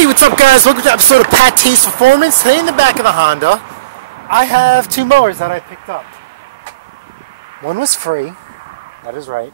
Hey, what's up guys? Welcome to episode of Pattay's Performance. Today in the back of the Honda, I have two mowers that I picked up. One was free, that is right.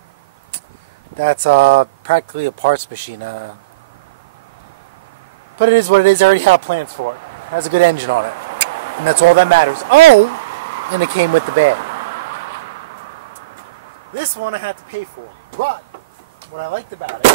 That's uh, practically a parts machine. Uh, but it is what it is. I already have plans for it. it. Has a good engine on it. And that's all that matters. Oh! And it came with the bag. This one I had to pay for. But, what I liked about it,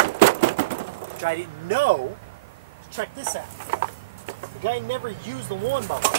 which I didn't know, check this out. The guy never used the lawnmower. So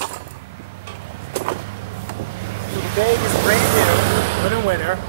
the bag is brand new, winter winter,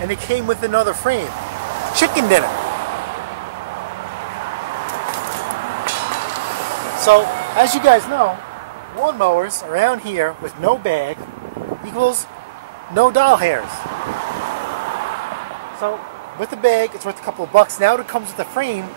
and it came with another frame. Chicken dinner. So, as you guys know, lawnmowers around here with no bag equals no doll hairs. So, with the bag, it's worth a couple of bucks. Now it comes with a frame.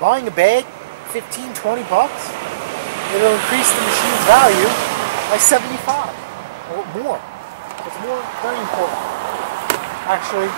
Buying a bag, 15, 20 bucks, it'll increase the machine's value by 75 or more. It's more, very important. Actually,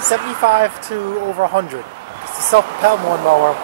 75 to over 100. It's a self-propelled lawnmower.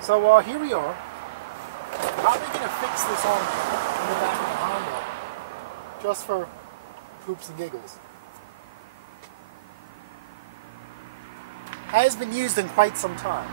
So uh, here we are. Probably gonna fix this on in the back of the Honda, just for poops and giggles. Has been used in quite some time.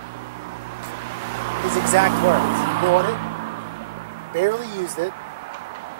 His exact words. Bought it, barely used it,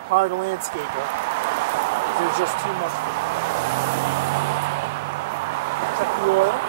hired a landscaper. There's just too much. Check the oil.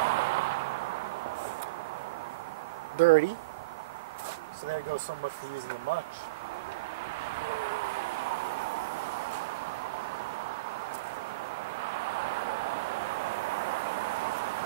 Dirty. So there goes so much for using it much.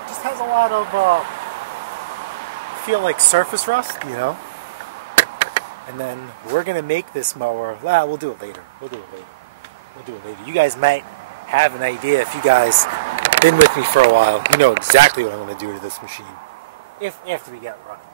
Just has a lot of uh, feel like surface rust, you know. And then we're gonna make this mower. Well, we'll do it later. We'll do it later. We'll do it later. You guys might have an idea if you guys been with me for a while. You know exactly what I'm gonna do to this machine. If after we get running.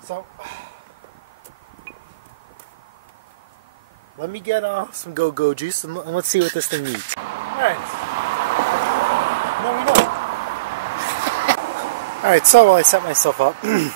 So let me get uh, some go-go juice and, and let's see what this thing needs. Alright. No, we don't. Alright, so while I set myself up, I'm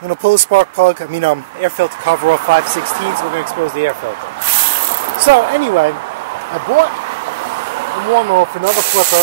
going to pull the spark plug, I mean um, air filter cover off 5 16 so we're going to expose the air filter. So anyway, I bought a lawnmower for another flipper,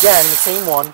again, the same one,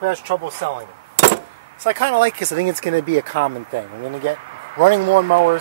who has trouble selling it. So I kind of like this. I think it's going to be a common thing. I'm going to get running lawnmowers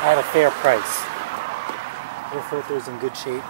at a fair price. Air filter is in good shape.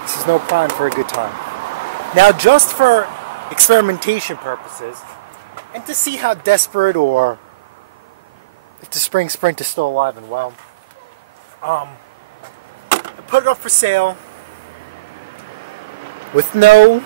This is no prime for a good time. Now, just for experimentation purposes, and to see how desperate or if the spring sprint is still alive and well, um, I put it up for sale with no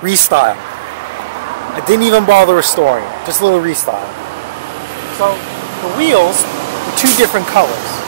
restyle. I didn't even bother restoring it, just a little restyle. So the wheels were two different colors.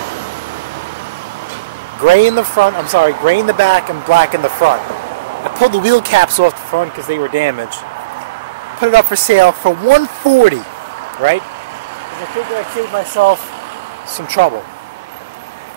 Gray in the front, I'm sorry, gray in the back and black in the front. Pulled the wheel caps off the front because they were damaged. Put it up for sale for 140 right? I figured I'd save myself some trouble.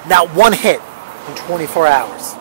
Not one hit in 24 hours.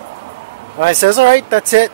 And I says, alright, that's it.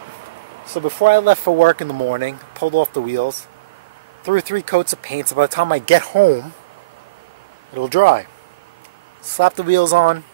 So before I left for work in the morning, pulled off the wheels, threw three coats of paint, so by the time I get home, it'll dry. Slap the wheels on,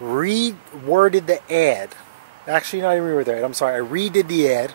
reworded the ad. Actually, not even reworded the I'm sorry, I redid the ad.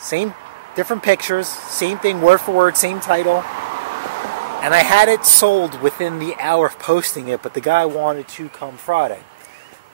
Same, different pictures, same thing, word for word, same title. And I had it sold within the hour of posting it, but the guy wanted to come Friday.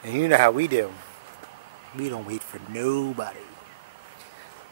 And you know how we do. We don't wait for nobody.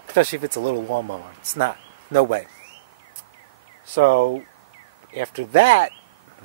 Especially if it's a little lawnmower. It's not. No way. So, after that,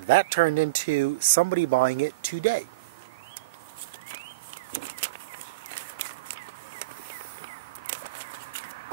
that turned into somebody buying it today.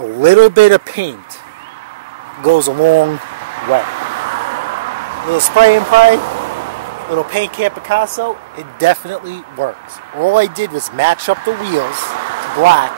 A little bit of paint goes a long way. A little spray and pray, little paint can Picasso, it definitely works. All I did was match up the wheels to black.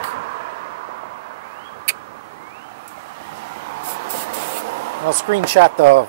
I'll screenshot the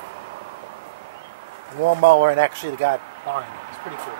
lawnmower and actually the guy buying it. It's pretty cool.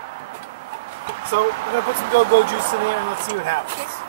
So I'm gonna put some go-go juice in there and let's see what happens.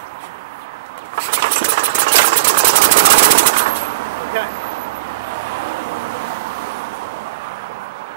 Okay.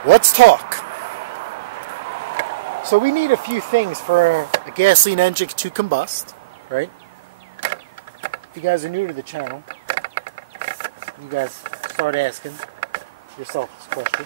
let's talk. So we need a few things for a gasoline engine to combust, right? If you guys are new to the channel, you guys start asking yourself this question.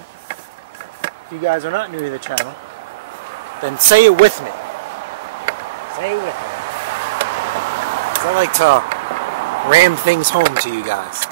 If you guys are not new to the channel, then say it with me. Say it with me. 'Cause I like to ram things home to you guys.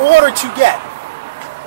Order to get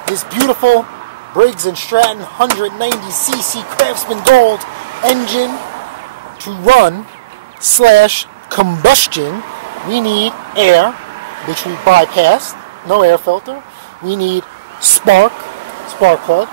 this beautiful Briggs & Stratton 190cc Craftsman Gold engine to run slash combustion, we need air, which we bypassed, no air filter. We need spark, spark plug.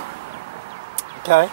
Okay.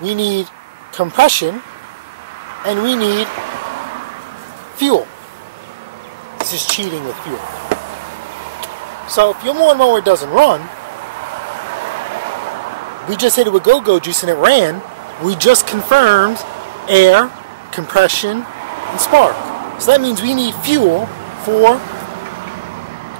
We need compression, and we need fuel. This is cheating with fuel. So if your lawnmower doesn't run, we just hit it with go-go juice and it ran. We just confirmed air, compression, and spark. So that means we need fuel for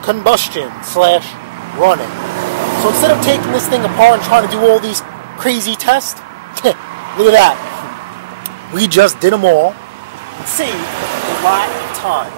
combustion slash running. So instead of taking this thing apart and trying to do all these crazy tests, look at that. We just did them all and saved a lot of time.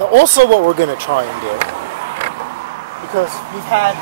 Now also what we're going to try and do, because we've had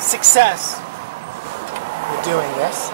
success with doing this,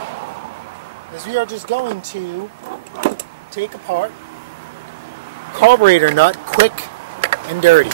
is we are just going to take apart carburetor nut quick and dirty.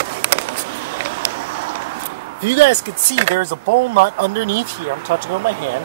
If you guys can see, there's a bowl nut underneath here. I'm touching on my hand.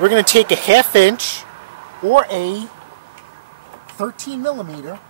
We're going to take a half inch or a 13 millimeter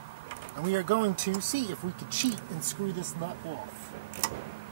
and we are going to see if we could cheat and screw this nut off.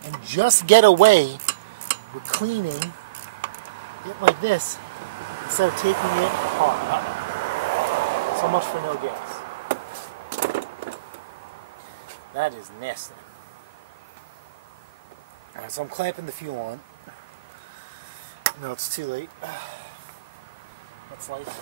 And just get away with cleaning it like this instead of taking it apart. So much for no gas. That is nasty. Alright, so I'm clamping the fuel on. No, it's too late. That's life.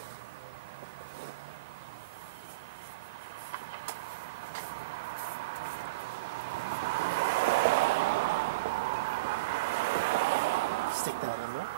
Stick that in there.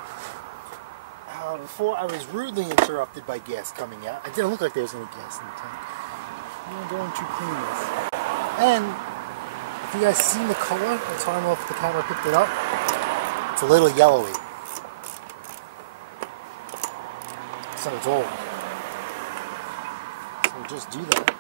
Uh, before I was rudely interrupted by gas coming out. It didn't look like there was any gas in the tank. I'm going to clean this. And if you guys seen the color, I don't know if the camera picked it up. It's a little yellowy. So it's old. So we'll just do that.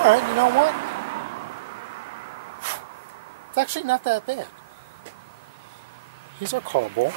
Alright, you know what? It's actually not that bad. Here's our carbo.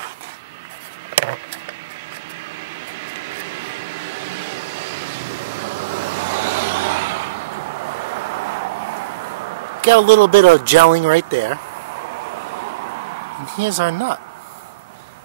Got a little bit of gelling right there. And here's our nut.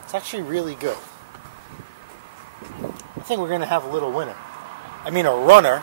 It's actually really good. I think we're going to have a little winner. I mean a runner.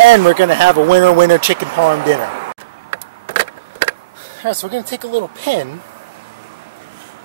And we're going to have a winner winner chicken parm dinner. Alright, so we're going to take a little pin.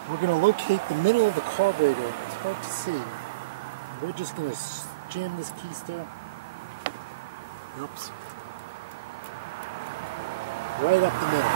We're going to locate the middle of the carburetor. It's hard to see. We're just going to jam this keister. Oops. Right up the middle.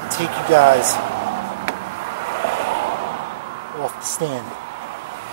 And take you guys off the stand.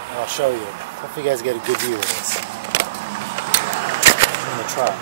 And I'll show you. Hopefully you guys get a good view of this. I'm to try.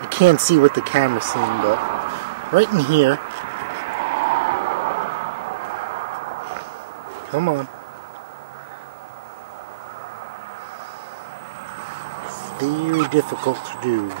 I can't see what the camera's seeing, but right in here. Come on. Very difficult to do.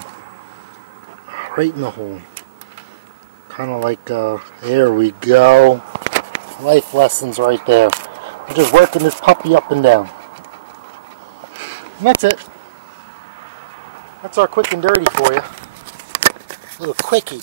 Right in the hole. Kind of like, uh, there we go. Life lessons right there. We're just working this puppy up and down. And that's it. That's our quick and dirty for you. a little quickie.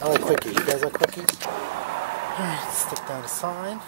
I like quickies. You guys like quickies? Alright, stick down that sign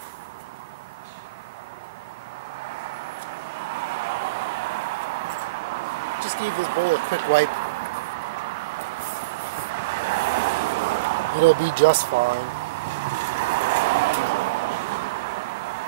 Just give this bowl a quick wipe. It'll be just fine.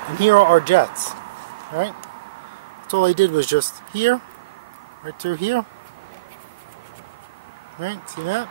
And here are our jets. Alright? That's all I did was just here, right through here. Right, see that?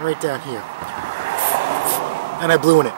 Right down here. And I blew in it.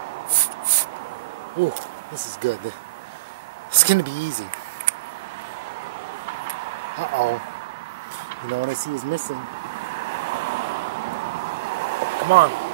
Ooh, this is good. It's gonna be easy. Uh-oh. You know what I see is missing. Come on.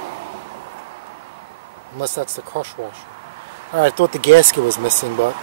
Unless that's the crush washer. Alright, I thought the gasket was missing, but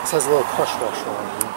this has a little crush washer on here.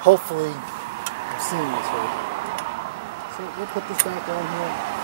Hopefully, I'm seeing this right. So we'll put this back on here.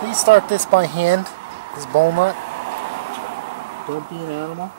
Please start this by hand, this bowl nut. Don't be an animal.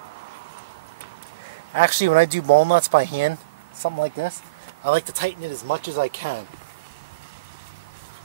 Actually, when I do bowl nuts by hand, something like this, I like to tighten it as much as I can.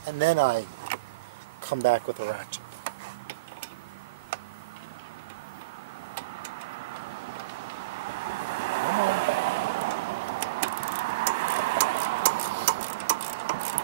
And then I come back with a ratchet.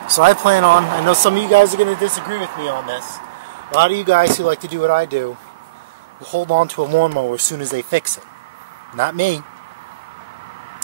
So I plan on, I know some of you guys are going to disagree with me on this. A lot of you guys who like to do what I do will hold on to a lawnmower as soon as they fix it. Not me.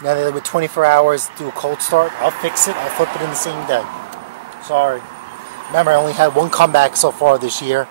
Now that with 24 hours, do a cold start, I'll fix it, I'll flip it in the same day. Sorry. Remember, I only had one comeback so far this year,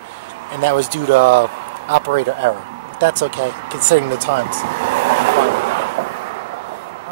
and that was due to uh, operator error. But that's okay, considering the times.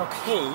Okay.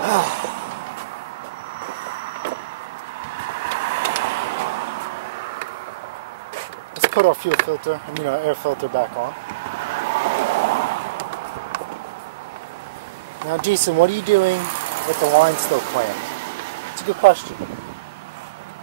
Let's put our fuel filter, I mean our air filter back on. Now, Jason, what are you doing with the line still clamped? It's a good question.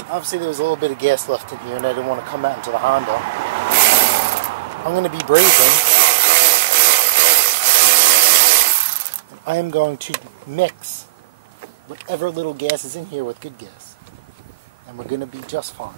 Obviously, there was a little bit of gas left in here, and I didn't want to come out into the Honda. I'm going to be brazen. I am going to mix whatever little gas is in here with good gas. And we're going to be just fine.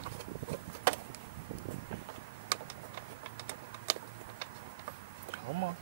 Come on.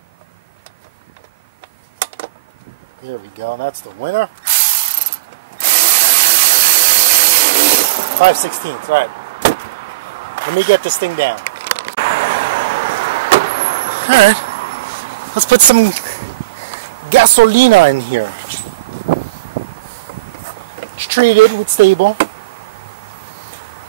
There we go. and That's the winner. 5 16ths. Alright. Let me get this thing down. Alright. Let's put some gasolina in here. It's treated with Sta-Bil.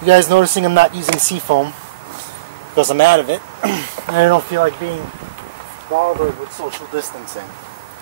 You guys noticing I'm not using seafoam because I'm out of it. I don't feel like being bothered with social distancing.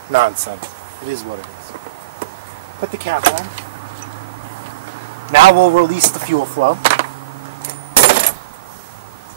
Nonsense. It is what it is. Put the cap on. Now we'll release the fuel flow.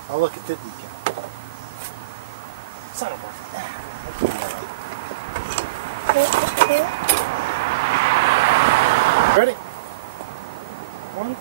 I'll look at the decal. Son of a... Ready? One,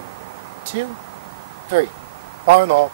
two, three. And all.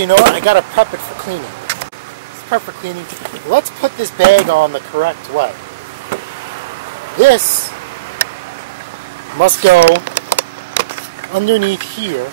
You know what? I gotta prep it for cleaning. It's prep for cleaning. Let's put this bag on the correct way. This must go underneath here,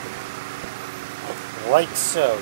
like so.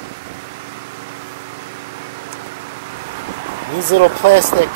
These little plastic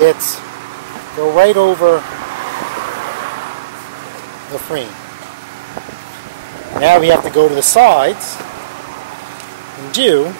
bits go right over the frame. Now we have to go to the sides do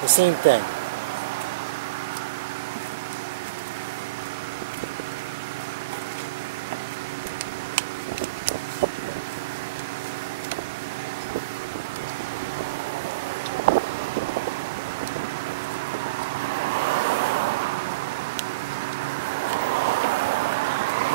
the same thing.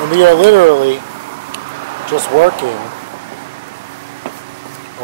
And we are literally just working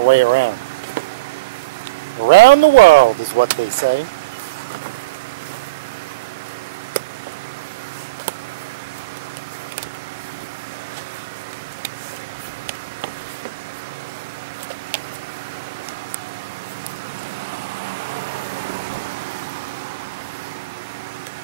way around. Around the world is what they say.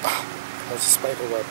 Ah, there's a spider web.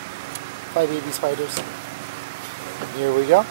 Five baby spiders. Here we go.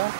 So.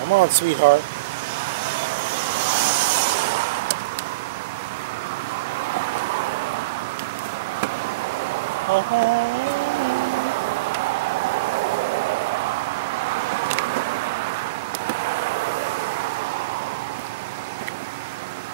Come on, sweetheart. Uh-huh.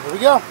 Here we go.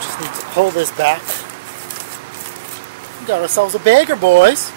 Just need to pull this back. We got ourselves a bagger, boys.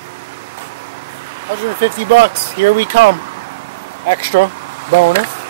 150 bucks. Here we come. Extra bonus.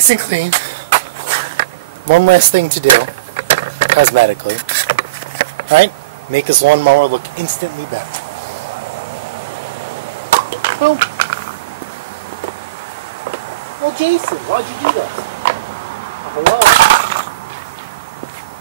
Nice and clean. One last thing to do, cosmetically. Right? Make this lawnmower look instantly better. Boom. Well, Jason, why'd you do this? Hello.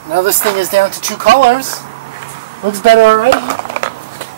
Now this thing is down to two colors. Looks better already.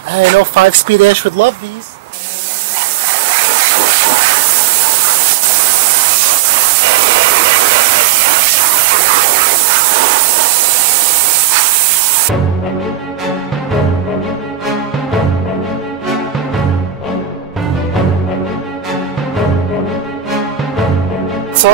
I know 5-Speed Ash would love these. So,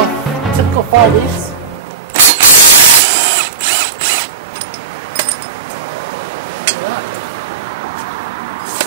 typical 5 eighths.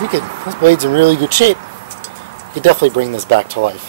We could, this blade's in really good shape. We could definitely bring this back to life.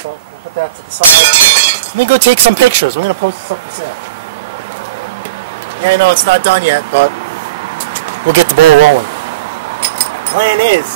So, we'll put that to the side. Let me go take some pictures. We're going to post this up for sale. Yeah, I know it's not done yet, but we'll get the ball rolling. Plan is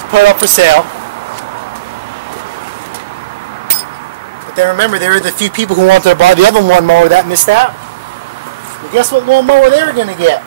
to put it up for sale. Then remember, there were the few people who wanted to buy the other lawnmower that missed out. Well, guess what lawnmower they were going to get?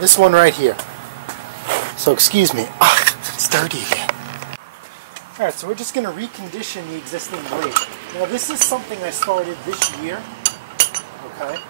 This one right here. So excuse me. Ah, it's dirty again. Alright, so we're just going to recondition the existing blade. Now this is something I started this year. Okay?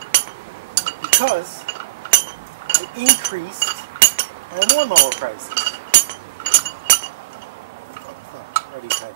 Because I increased my lawnmower prices. Oh, already said.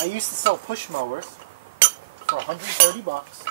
I used to sell push mowers for 130 bucks.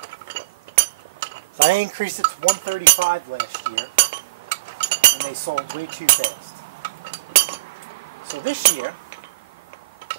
So I increased it to 135 last year. And they sold way too fast. So this year,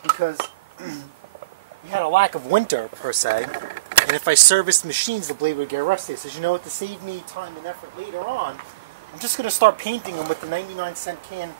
because we had a lack of winter per se, and if I serviced machines, the blade would get rusty. So you know what? To save me time and effort later on, I'm just going to start painting them with the 99 cent can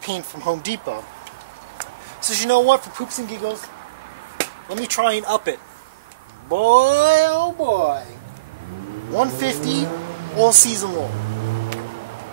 paint from Home Depot. So you know what? For poops and giggles, let me try and up it. Boy, oh boy. 150 all season long.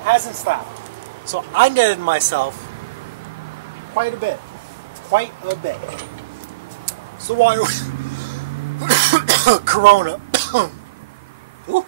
Hasn't stopped. So I netted myself quite a bit. Quite a bit. So why Corona. Ooh.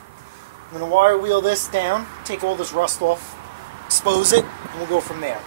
I'm gonna wire wheel this down, take all this rust off, expose it, and we'll go from there.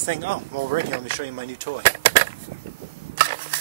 This thing. Oh, while we're here, let me show you my new toy.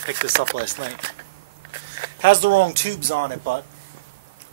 Picked this up last night. Has the wrong tubes on it, but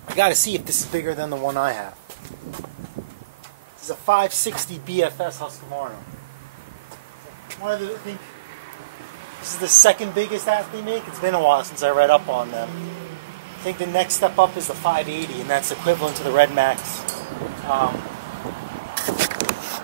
I gotta see if this is bigger than the one I have. This is a 560 BFS Husqvarna. One of the, I think, this is the second biggest app they make. It's been a while since I read up on them. I think the next step up is the 580, and that's equivalent to the RedMax. Um,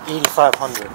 8500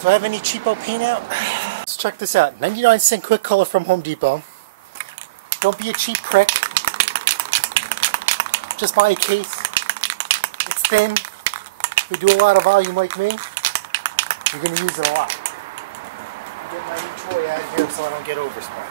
Do I have any cheapo paint out? Let's check this out. 99 cent quick color from Home Depot. Don't be a cheap prick. Just buy a case. It's thin. You do a lot of volume like me, you're going to use it a lot. Get my new toy out here so I don't get overspray.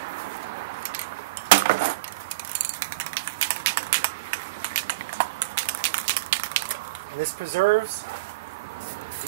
And this preserves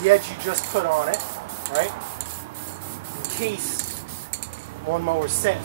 the edge you just put on it, right? In case lawnmower's set.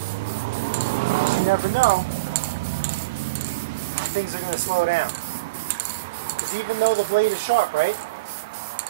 You never know, things are going to slow down. Because even though the blade is sharp, right?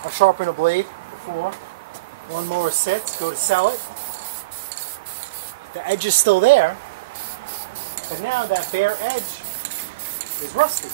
I sharpened a blade before. One Lawnmower sits, go to sell it. The edge is still there, but now that bare edge is rusty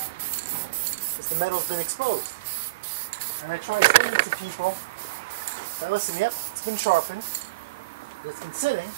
because the metal's been exposed. And I try explaining to people that listen, yep, it's been sharpened, it's been sitting,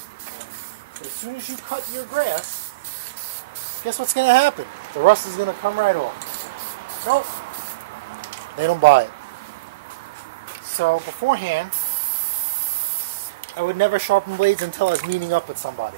but as soon as you cut your grass, guess what's going to happen? The rust is going to come right off. Nope. They don't buy it. So beforehand, I would never sharpen blades until I was meeting up with somebody.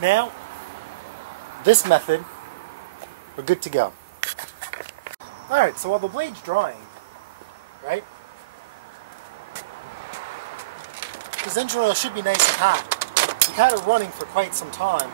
Now, this method, we're good to go. Alright, so while the blade's drying, right? This engine oil should be nice and hot. We've had it running for quite some time.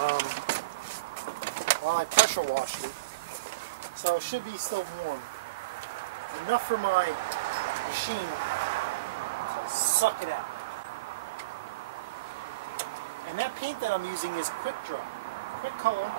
Um, while I pressure washed it. So it should be still warm. Enough for my machine to suck it out. And that paint that I'm using is quick dry. Quick color,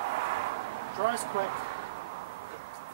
dries quick,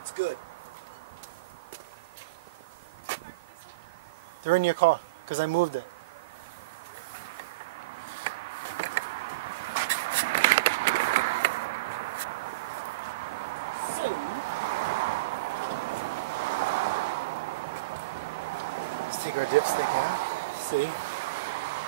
it's good. They're in your car because I moved it. Let's take our dipstick out. See?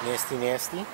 Nasty, nasty.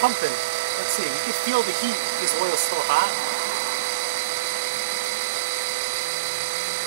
Pumping. Let's see, you can feel the heat. This oil's still hot.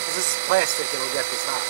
Because this is plastic, it'll get this hot.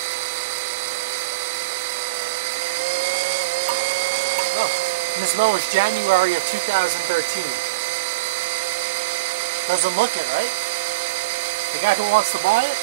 Oh, this mower is January of 2013. Doesn't look it, right? The guy who wants to buy it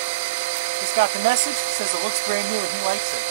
just got the message, says it looks brand new and he likes it.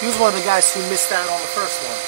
He was one of the guys who missed out on the first one.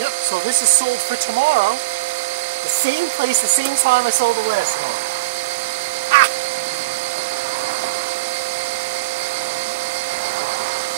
Yep, so this is sold for tomorrow. The same place, the same time I sold the last one. Ah!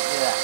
Look at that.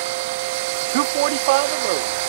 245 a load.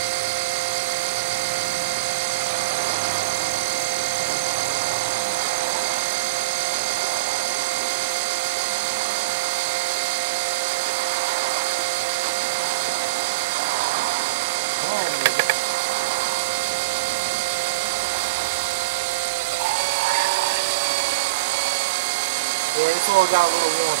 Got a little warm.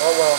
Oh well.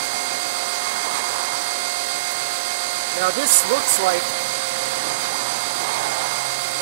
Now this looks like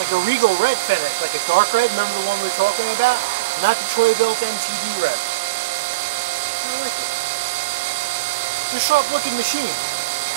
like a Regal red finish, like a dark red. Remember the one we were talking about? Not the Troy-Bilt MTD red. I like it. It's a sharp looking machine.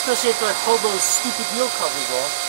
Especially after I pulled those stupid wheel covers off.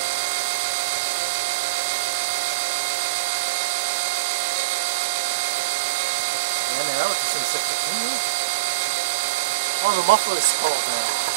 Oh, the muffler is cold now.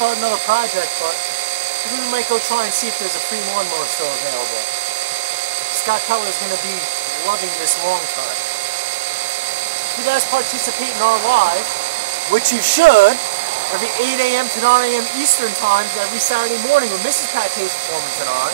Start another project, but we might go try and see if there's a free lawnmower still available. Scott Keller is going to be loving this long time. If you guys participate in our live, which you should, every 8 a.m. to 9 a.m. Eastern times every Saturday morning with Mrs. Pattay's Performance and I,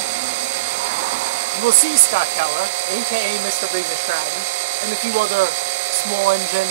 you will see Scott Keller, aka Mr. Briggs and Stratton, and a few other small engine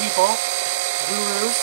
people, gurus,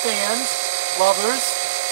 fans, lovers.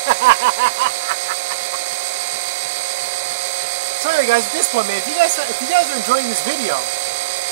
so anyway guys, at this point man, if you guys if you guys are enjoying this video,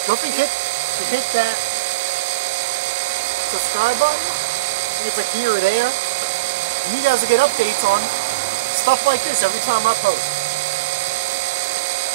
don't forget to hit that subscribe button. It's like here or there. And you guys will get updates on stuff like this every time I post.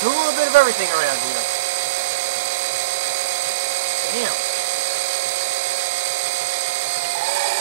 Do a little bit of everything around here. Damn.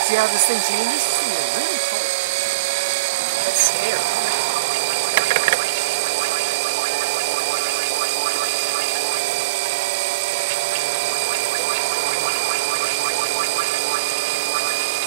See how this thing changes? This thing is really cold. Now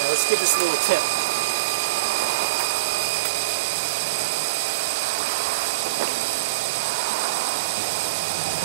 let's give this a little tip.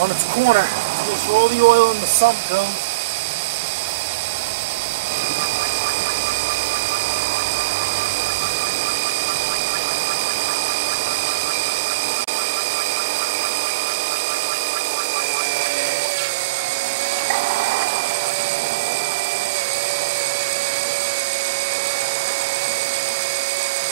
On its corner, just roll the oil and the sump goes.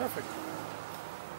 Perfect.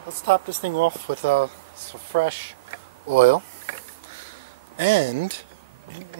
Let's top this thing off with uh, some fresh oil and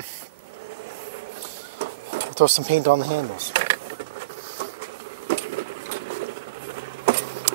throw some paint on the handles.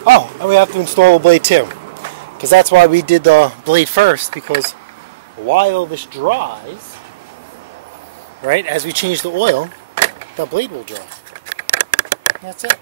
Oh, and we have to install a blade too. Because that's why we did the blade first, because while this dries, right, as we change the oil, the blade will dry. That's it.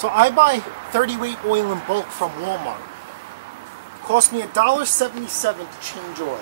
So I buy 30 weight oil in bulk from Walmart. Cost me $1.77 to change oil.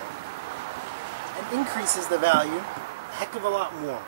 And increases the value a heck of a lot more.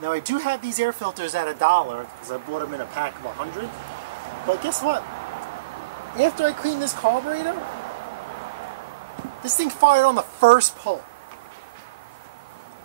Now I do have these air filters at a dollar because I bought them in a pack of 100. But guess what? After I clean this carburetor, this thing fired on the first pull.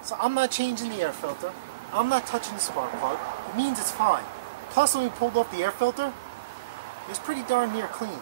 So I'm not changing the air filter. I'm not touching the spark plug. It means it's fine. Plus when we pulled off the air filter, it was pretty darn near clean.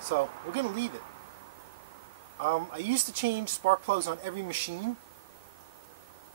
So we're going to leave it. Um, I used to change spark plugs on every machine.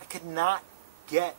I could not get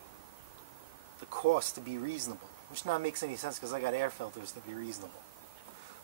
the cost to be reasonable, which not makes any sense because I got air filters to be reasonable.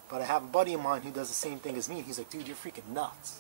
But I have a buddy of mine who does the same thing as me, he's like, dude, you're freaking nuts.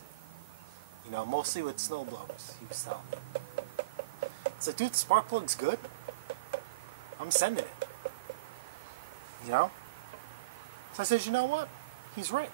You know, mostly with snow blowers, he was telling me. It's like, dude, the spark plug's good. I'm sending it. You know? So I says, you know what? He's right.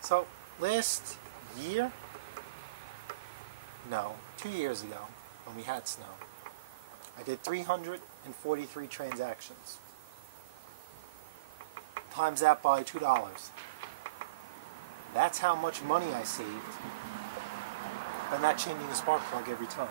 So, last year, no, two years ago, when we had snow, I did 343 transactions. Times that by $2. That's how much money I saved by not changing the spark plug every time.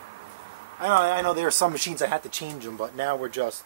I know, I know there are some machines I had to change them, but now we're just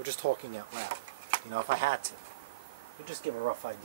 we're just talking out loud. You know, if I had to, we'll just give a rough idea.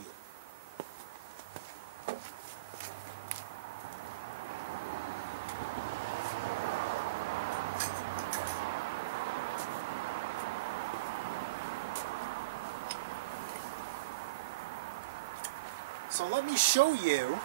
So let me show you.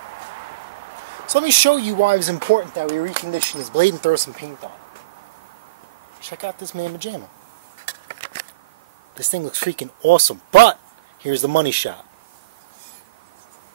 So let me show you why it was important that we recondition this blade and throw some paint on. Check out this Mamma Jamma. This thing looks freaking awesome. But here's the money shot.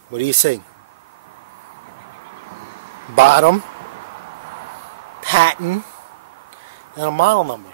What do you see? Bottom, patent, and a model number.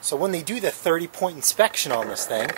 So when they do the 30 point inspection on this thing,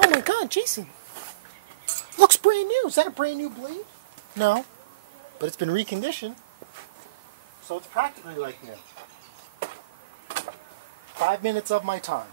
oh my god, Jason, looks brand new. Is that a brand new blade? No, but it's been reconditioned. So it's practically like new. Five minutes of my time.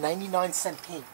99 cent paint.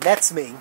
That's me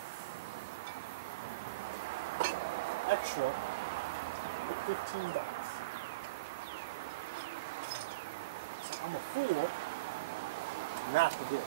extra 15 bucks. So I'm a fool not to do it.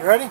You ready?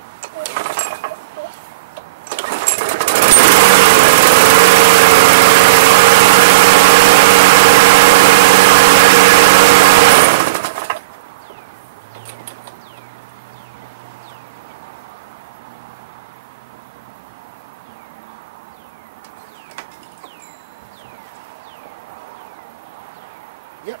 Yep.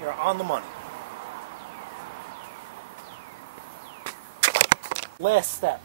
You're on the money. Last step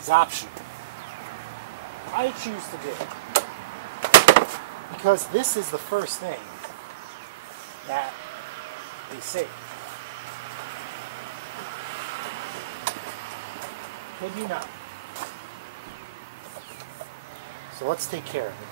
is optional. I choose to do because this is the first thing that they. Could you not? So let's take care of it.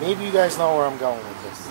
Maybe you guys know where I'm going with this.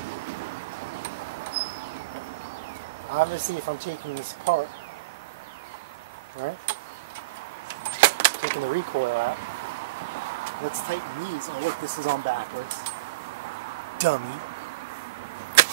Obviously, if I'm taking this apart, right? Taking the recoil out. Let's tighten these. Oh, look, this is on backwards. Dummy.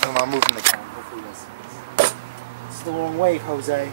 I'm not moving the camera. Hopefully this. It's the wrong way, Jose.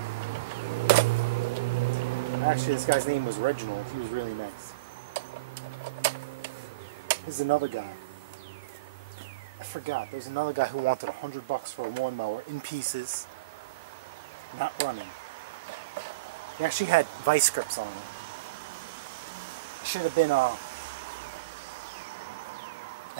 Actually, this guy's name was Reginald. He was really nice. Here's another guy. I forgot. There's another guy who wanted a hundred bucks for a lawnmower in pieces, not running. He actually had vice grips on it. Should have been a,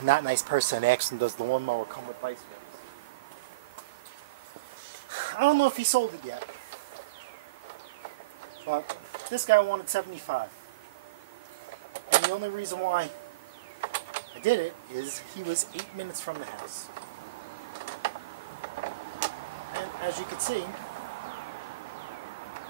a not nice person. Him, does the lawnmower come with vice grips? I don't know if he sold it yet. But this guy wanted 75. And the only reason why I did it is he was eight minutes from the house. And as you can see,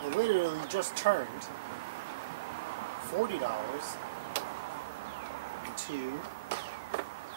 I literally just turned $40 into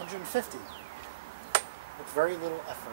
150 with very little effort.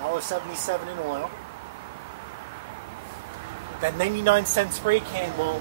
$1.77 in oil. That 99 cent spray can will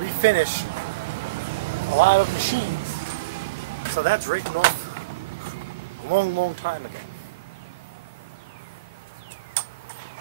refinish a lot of machines. So that's written off a long, long time ago.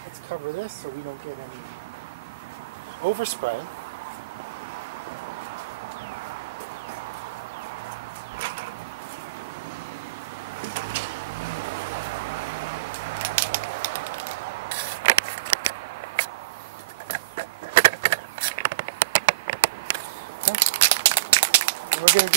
Let's cover this so we don't get any overspray.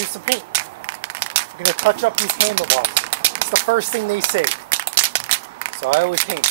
Do some paint. We're going to touch up these handlebars. It's the first thing they say. So I always paint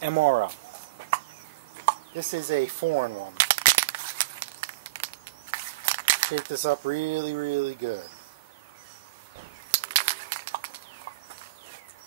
them. MRO. This is a foreign one. Shape this up really, really good.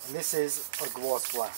And this is a gloss black.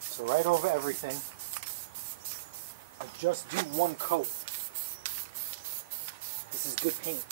So right over everything, just do one coat. This is good paint.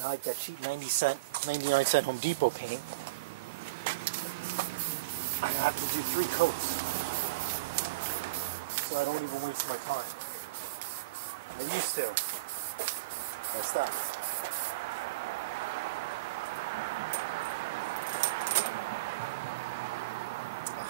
Not like that cheap 90 cent, 99 cent Home Depot paint. I have to do three coats. So I don't even waste my time. I used to. I stopped. I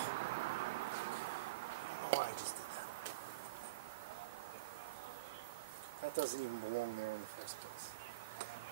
don't know why I just did that. That doesn't even belong there in the first place.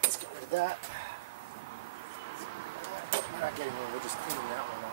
Let's get rid of that. We're not getting rid, we're just cleaning that one up.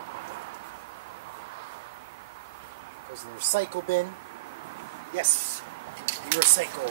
Goes in the recycle bin. Yes, we recycle.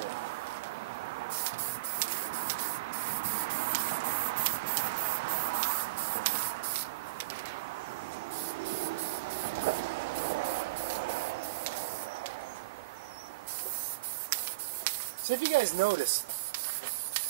Guys notice,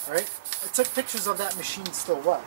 right, I took pictures of that machine still wet.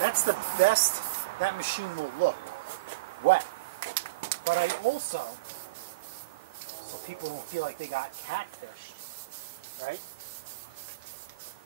That's the best that machine will look, wet. But I also, so people don't feel like they got catfished, right?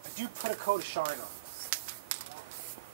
I do put a coat of shine on this.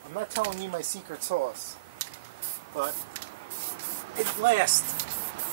I'm not telling you my secret sauce, but it lasts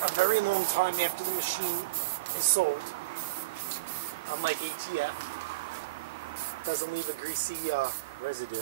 a very long time after the machine is sold. Unlike ATF, doesn't leave a greasy uh, residue.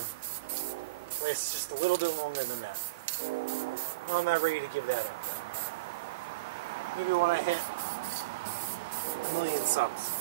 Lasts just a little bit longer than that. I'm not ready to give that up. Maybe when I hit a million subs.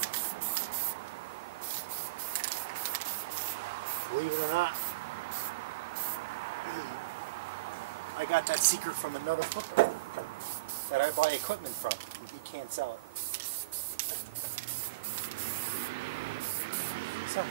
Believe it or not, I got that secret from another flipper that I buy equipment from. He can't sell it. So,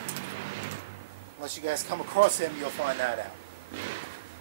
unless you guys come across him, you'll find that out.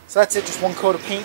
So that's it, just one coat of paint.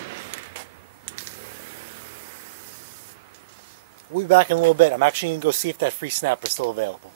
We'll be back in a little bit. I'm actually going to go see if that free snapper is still available.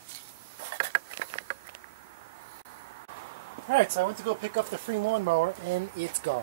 Alright, so I went to go pick up the free lawnmower and it's gone.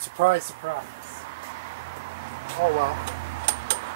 Surprise, surprise. Oh well.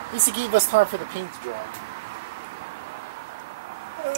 At least it gave us time for the paint to dry. Uh,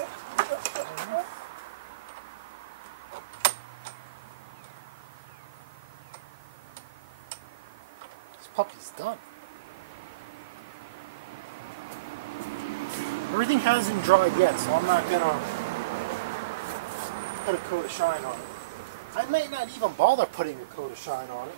This puppy's done. Everything hasn't dried yet, so I'm not gonna put a coat of shine on it. I might not even bother putting a coat of shine on it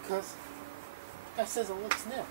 because guy says it looks new.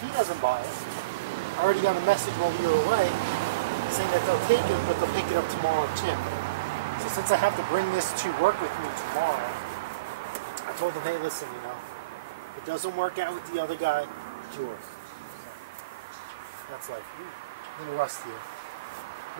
He doesn't buy it. I already got a message while we were away saying that they'll take it, but they'll pick it up tomorrow too. So since I have to bring this to work with me tomorrow, I told them, hey, listen, you know, if it doesn't work out with the other guy, it's yours. That's like, ooh, a little rusty.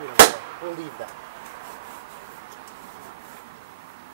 We don't know. We'll leave that.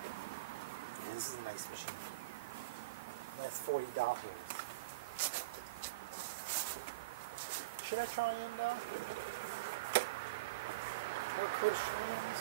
Yeah, this is a nice machine. That's forty dollars. Should I try and uh, coat of shine?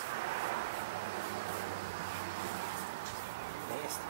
Nasty.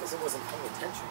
Guess I wasn't paying attention.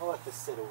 I'll let this sit over.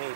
Maybe.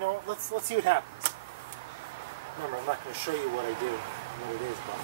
No, let's let's see what happens. Remember, I'm not going to show you what I do and what it is, but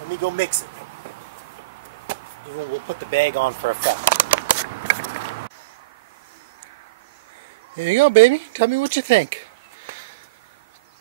let me go mix it. Then we'll put the bag on for effect. There you go, baby. Tell me what you think.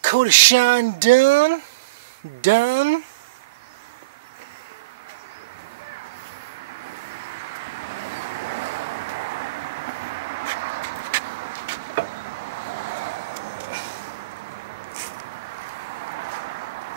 Coat of shine done. Done.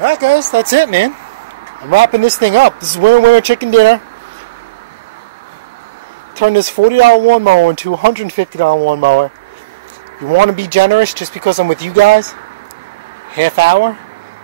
Alright guys, that's it man. I'm wrapping this thing up. This is winner winner chicken dinner. Turn this $40 lawnmower into a $150 lawnmower. You want to be generous just because I'm with you guys? Half hour?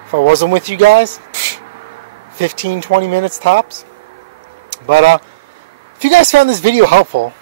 If I wasn't with you guys? 15, 20 minutes tops. But uh, if you guys found this video helpful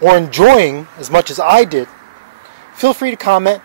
or enjoying as much as I did, feel free to comment.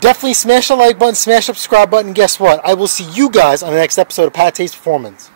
Definitely smash the like button, smash the subscribe button. Guess what? I will see you guys on the next episode of Pattay's Performance.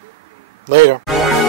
Later.